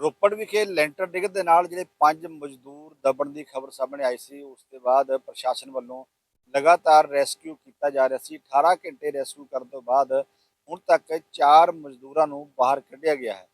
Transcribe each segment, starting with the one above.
ਰੋਪੜ ਵਿਖੇ ਲੈਂਟਰ ਡਿੱਗ ਦੇ ਨਾਲ ਜਿਹੜੇ ਪੰਜ ਮਜ਼ਦੂਰ ਦਬਣ ਦੀ ਖਬਰ ਸਾਹਮਣੇ ਆਈ ਸੀ, ਉਸ ਤੋਂ ਬਾਅਦ ਪ੍ਰਸ਼ਾਸਨ ਵੱਲੋਂ ਲਗਾਤਾਰ ਰੈਸਕਿਊ ਕੀਤਾ ਜਾ ਰਿਹਾ ਸੀ। 18 ਘੰਟੇ ਰੈਸਕਿਊ ਕਰਨ ਤੋਂ ਬਾਅਦ ਹੁਣ ਤੱਕ ਚਾਰ ਮਜ਼ਦੂਰਾਂ ਨੂੰ ਬਾਹਰ ਕੱਢਿਆ ਗਿਆ ਹੈ।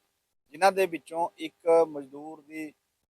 ਜਿਨ੍ਹਾਂ ਦੇ ਵਿੱਚੋਂ ਇੱਕ ਮਜ਼ਦੂਰ ਦੀ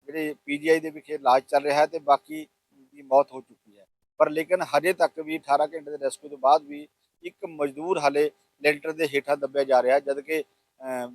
ਜਿਹੜੇ ਪੀਜੀਆਈ ਦੇ ਵਿਖੇ ਇਲਾਜ ਚੱਲ ਰਿਹਾ ਹੈ ਤੇ ਬਾਕੀ ਦੀ ਮੌਤ ਹੋ ਚੁੱਕੀ ਹੈ। ਪਰ ਲੇਕਿਨ ਹਜੇ ਤੱਕ ਵੀ 18 ਘੰਟੇ ਦੇ ਰੈਸਕਿਊ ਤੋਂ ਬਾਅਦ ਵੀ ਇੱਕ ਮਜ਼ਦੂਰ ਹਲੇ ਲੈਂਟਰ ਦੇ ਹੇਠਾਂ ਦੱਬਿਆ ਜਾ ਰਿਹਾ ਜਦਕਿ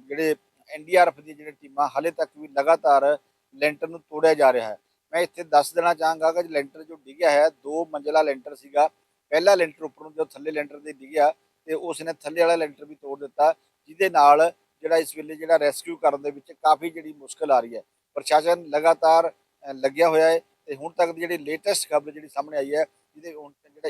ਜਿਹੜੇ ਐਨਡੀਆਰਐਫ ਦੀ ਜਿਹੜੇ ਟੀਮਾਂ ਹਾਲੇ ਤੱਕ ਵੀ ਲਗਾਤਾਰ ਲੈਂਟਰ ਨੂੰ ਤੋੜਿਆ ਜਾ ਰਿਹਾ ਹੈ। ਮੈਂ ਇੱਥੇ ਦੱਸ ਦੇਣਾ ਚਾਹਾਂਗਾ ਕਿ ਲੈਂਟਰ ਜੋ ਡਿੱਗਿਆ ਹੈ, ਦੋ ਮੰਜ਼ਲਾ ਲੈਂਟਰ ਸੀਗਾ। ਪਹਿਲਾ ਲੈਂਟਰ ਉੱਪਰੋਂ ਜੋ ਥੱਲੇ ਲੈਂਟਰ ਦੇ ਡਿੱਗਿਆ ਤੇ ਉਸ ਨੇ ਥੱਲੇ ਵਾਲਾ ਲੈਂਟਰ ਵੀ ਤੋੜ ਦਿੱਤਾ, ਜਿਹਦੇ ਨਾਲ ਜਿਹੜਾ ਇਸ ਵੇਲੇ ਜਿਹੜਾ ਰੈਸਕਿਊ ਕਰਨ ਦੇ ਵਿੱਚ ਕਾਫੀ ਜਿਹੜੀ ਮੁਸ਼ਕਲ ਆ ਰਹੀ ਹੈ। ਪ੍ਰਸ਼ਾਸਨ ਲਗਾਤਾਰ ਲੱਗਿਆ ਹੋਇਆ ਹੈ ਤੇ ਹੁਣ ਤੱਕ ਦੀ ਜਿਹੜੀ ਲੇਟੈਸਟ ਖਬਰ ਜਿਹੜੀ ਸਾਹਮਣੇ ਆਈ ਹੈ, ਜਿਹਦੇ ਹੁਣ ਤੱਕ ਜਿਹੜਾ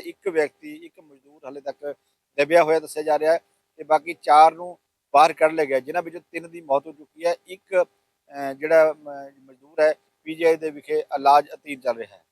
ਇੱਕ ਵਿਅਕਤੀ, ਇੱਕ ਮਜ਼ਦੂਰ ਹਲੇ ਤੱਕ ਦੱਬਿਆ ਹੋਇਆ ਦੱਸਿਆ ਜਾ ਰਿਹਾ ਹੈ ਤੇ ਬਾਕੀ ਚਾਰ ਨੂੰ ਬਾਹਰ ਕੱਢ ਲਿਆ ਗਿਆ ਜਿਨ੍ਹਾਂ ਵਿੱਚੋਂ ਤਿੰਨ ਦੀ ਮੌਤ ਹੋ ਚੁੱਕੀ ਹੈ ਇੱਕ ਅਹ, ਜਿਹੜਾ ਅਹ, ਮਜ਼ਦੂਰ ਹੈ ਪੀਜੀਆਈ ਦੇ ਵਿਖੇ ਇਲਾਜ ਅਧੀਨ ਚੱਲ ਰਿਹਾ ਹੈ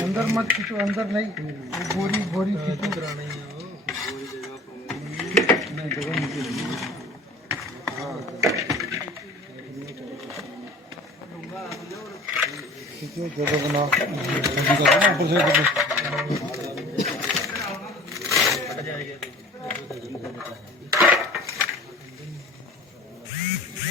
अंदर मत खींचो अंदर नहीं वो बोरी बोरी खींचो खींचो जगह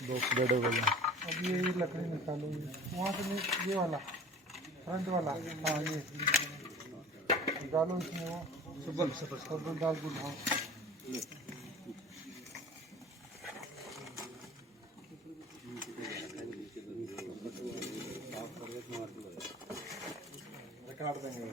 बनाओ अब ये ये लकड़ी निकालो वहाँ से ये वाला फ्रंट वाला। हाँ ये। डालो इसमें वो। सबल सबल डाल दो हाँ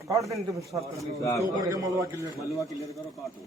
काट देंगे। तो साफ़ कर देंगे। तो ऊपर के मलवा क्लियर मलवा क्लियर करो काटो।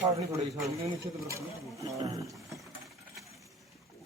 काटनी पड़ेगी नीचे तो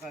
ਆ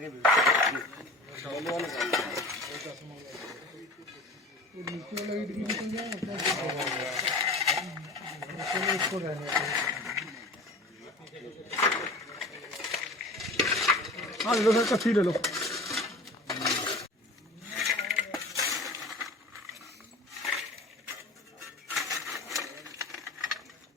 ਲੈ ਲੋ ਸਰ ਕੱਠੀ ਲੈ ਲੋ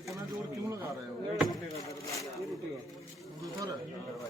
इतना जोर क्यों लगा रहे हो ये टूटेगा सर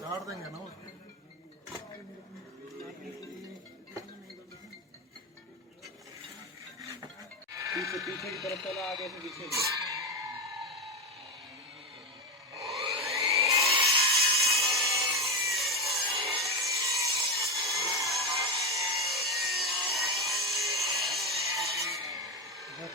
काट देंगे ना उसको पीछे पीछे की तरफ चला आगे से पीछे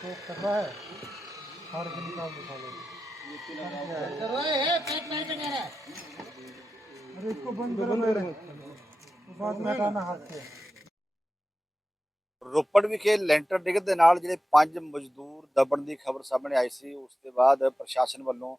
से देखो कर रहा है फाड़ के निकाल दो साले कर रहा है पेट नहीं पे रहा अरे इसको बंद करो बंद करो तो बाद में हटाना हाथ से ਰੋਪੜ ਵਿਖੇ ਲੈਂਟਰ ਡਿੱਗਣ ਦੇ ਨਾਲ ਜਿਹੜੇ ਪੰਜ ਮਜ਼ਦੂਰ ਦਬਣ ਦੀ ਖਬਰ ਸਾਹਮਣੇ ਆਈ ਸੀ ਉਸ ਤੋਂ ਬਾਅਦ ਪ੍ਰਸ਼ਾਸਨ ਵੱਲੋਂ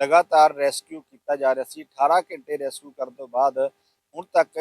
ਲਗਾਤਾਰ ਰੈਸਕਿਊ ਕੀਤਾ ਜਾ ਰਿਹਾ ਸੀ 18 ਘੰਟੇ ਰੈਸਕਿਊ ਕਰਨ ਤੋਂ ਬਾਅਦ ਹੁਣ ਤੱਕ